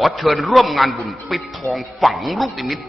อเชิญร่วมงานบุญปิดทองฝังลูกนิมิต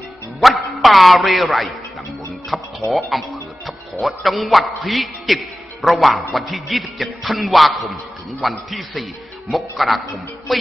วัดป่าเรไรตำบลทับขออำเภอทับขอจังหวัดพิจิตรระหว่างวันที่ 27 ธันวาคม ถึงวันที่ 4 มกราคม ปี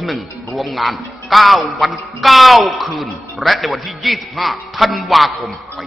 61 รวมงาน 9 วัน 9 คืน และในวันที่ 25 ธันวาคม ปี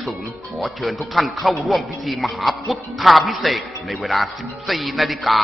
60 ขอเชิญทุกท่านเข้าร่วมพิธีมหาพุทธาพิเศษในเวลา 14 นาฬิกา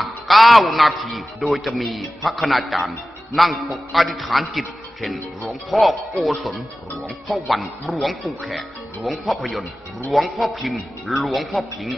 9 นาที โดยจะมีพระคณาจารย์ นั่งปกอธิษฐานจิต เช่น หลวงพ่อโกศลหลวงพ่อวัน หลวงปู่แขก หลวงพ่อพยนต์ หลวงพ่อพิมพ์ หลวงพ่อผิง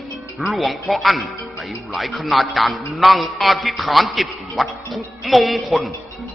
หลวงพ่ออั้นในหลายคณาจารย์นั่งอธิษฐานจิตวัดทุกมงคล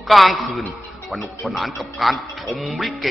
กลางคืนสนุกสนานกับการชมลิเก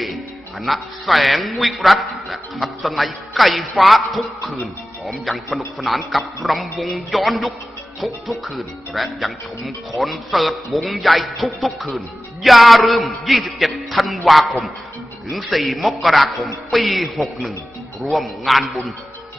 คณะแสงวิรัตและทัศนัยไก่ฟ้าทุกคืนพร้อมยังสนุกสนานกับรำวงย้อนยุค ทุกทุกคืน และยังชมคอนเสิร์ตวงใหญ่ทุกทุกคืน อย่าลืม 27 ธันวาคม ถึง 4 มกราคม ปี 61 ร่วมงานบุญ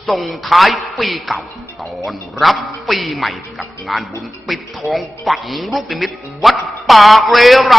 ส่งท้ายปีเก่า ตอนรับปีใหม่กับงานบุญปิดทองฝังลูกนิมิตวัดป่าเรไร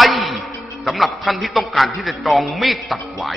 สำหรับท่านที่ต้องการที่จะจองมีดตัดหวาย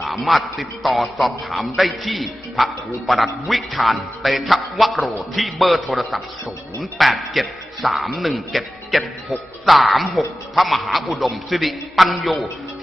สามารถติดต่อสอบถามได้ที่ พระครูประหลัดวิชาญเตชะวโรที่เบอร์โทรศัพท์ 087 317 7636 พระมหาอุดมสิริปัญโย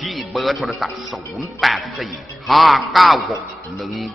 ที่เบอร์โทรศัพท์ 084 596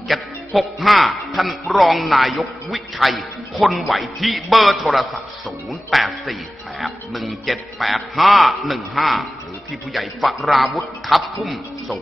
1765 ท่านรองนายกวิชัย คนไหวที่เบอร์โทรศัพท์ 084 ที่ผู้ใหญ่ฝราวุธทับพุ่ม 081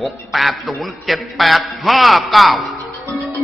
680 7859